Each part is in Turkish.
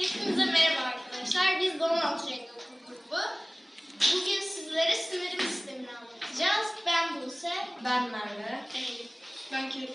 Hepinize merhaba arkadaşlar. Biz Doğan Antrenör Okul Grubu. Bugün sizlere sindirim sistemini anlatacağız. Ben Buse. Ben Merve. Ben Kerim.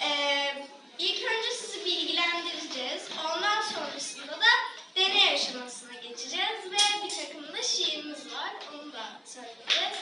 Ee, ilk önce sizi bilgilendireceğiz. Ondan sonrasında da deney aşamasına geçeceğiz. Ve bir takım da şiirimiz var. Onu da söyleyeceğiz.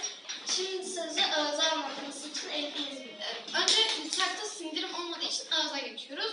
Şimdi sözü ağza anlatması için Elif'imiz bildirelim. Önce mutfakta sindirim olmadığı için ağza geçiyoruz.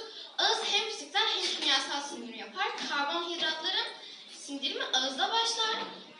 Ağız hem fiziksel hem kimyasal sindirim yapar. Karbonhidratların sindirimi ağızda başlar.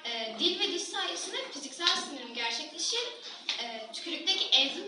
Ee, dil ve diş sayesinde fiziksel sindirim gerçekleşir. Ee, tükürükteki enzim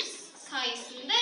sayesinde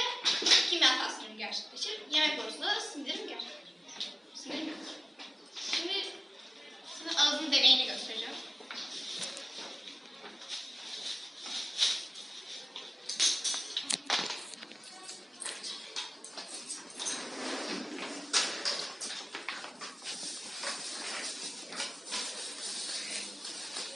kimyasal sindirim gerçekleşir. Yemek borusunda da sindirim gerçekleşir. Sindirim yapar. Şimdi size ağzın deneyini göstereceğim.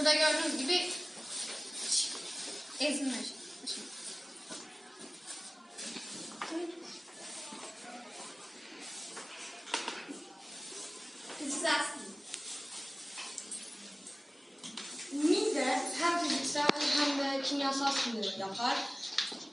Burada gördüğünüz gibi. Fiziksel sindirim. Mide hem fiziksel hem de kimyasal sindirim yapar.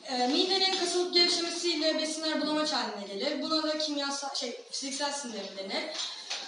Ee, midenin kasılıp gevşemesiyle besinler bulamaç haline gelir. Buna da kimyasal şey fiziksel sindirim denir.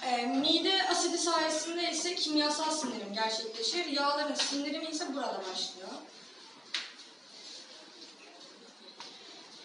Ee, mide asidi sayesinde ise kimyasal sindirim gerçekleşir. Yağların sindirimi ise burada başlıyor.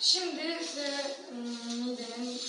Şimdi size ım, midenin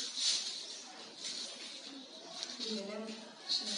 midenin şimdi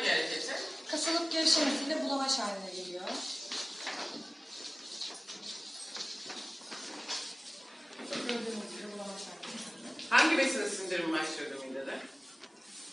hangi hareketi? kasılıp gevşemesiyle bulamaç haline geliyor. Gördüğünüz gibi bulamaç haline. Hangi besinin sindirimi başlıyordu midede?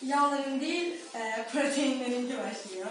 Yağların değil, e, proteinlerinki başlıyor.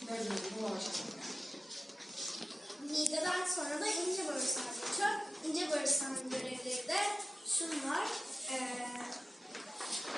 Gördüğünüz gibi bulamaç haline. Mideden sonra da ince bağırsağa geçiyor. İnce bağırsağın görevleri de şunlar. Ee,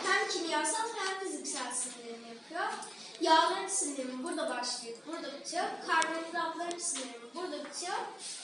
hem kimyasal hem fiziksel sindirim yapıyor. Yağların sindirimi burada başlayıp burada bitiyor. Karbonhidratların sindirimi burada bitiyor.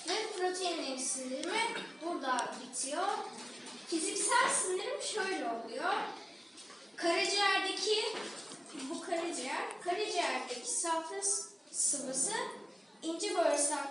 Ve proteinlerin sindirimi burada bitiyor. Fiziksel sindirim şöyle oluyor. Karaciğerdeki bu karaciğer, karaciğerdeki safra sıvısı ince bağırsak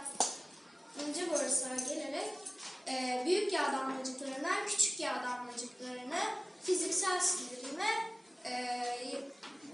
ince bağırsağa gelerek e, büyük yağ damlacıklarından küçük yağ damlacıklarını fiziksel sindirime e,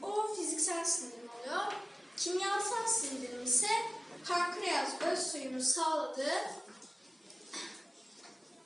o fiziksel sindirim oluyor. Kimyasal sindirim ise pankreas öz suyunu sağladığı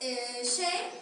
e, şey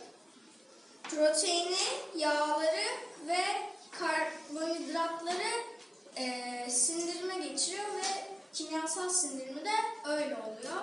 proteini, yağları ve karbonhidratları e, sindirime geçiriyor ve kimyasal sindirimi de öyle oluyor.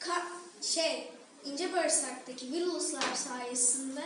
Ka- şey, ince bağırsaktaki villuslar sayesinde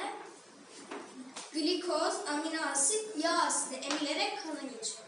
glikoz, amino asit, yağ asidi emilerek kana geçiyor.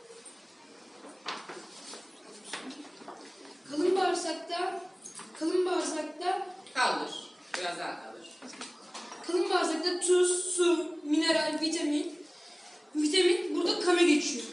Kalın bağırsakta kalın bağırsakta Kaldır. Biraz daha kaldır. kalın bağırsakta tuz, su, mineral, vitamin vitamin burada kana geçiyor.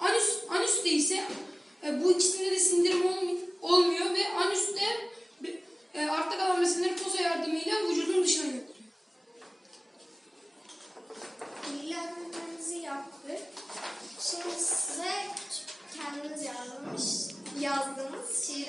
Anüs anüste ise e, bu ikisinde de sindirim olmuyor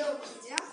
şiiri okuyacağım.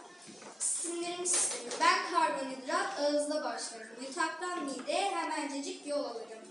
Sindirim sistemi. Ben karbonhidrat ağızda başlarım. Yataktan mideye hemencecik yol alırım.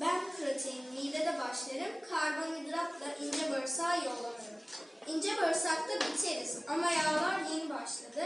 Ben protein midede başlarım. Karbonhidratla ince bağırsağa yollanırım. İnce bağırsakta biteriz ama yağlar yeni başladı.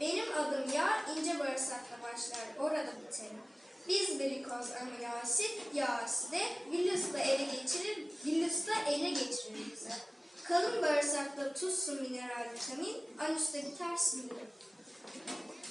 Benim adım yağ ince bağırsakta başlar. Orada biterim. Biz glikoz, amino asit, yağ asidi villusla ele geçirir, villusla ele geçirir bize. Kalın bağırsakta tuz, su, mineral, vitamin, anüste biter sindirim.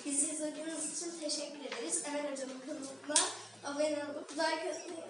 Bizi izlediğiniz için teşekkür ederiz. Emel Hocam'ın kanalına abone olup like atmayı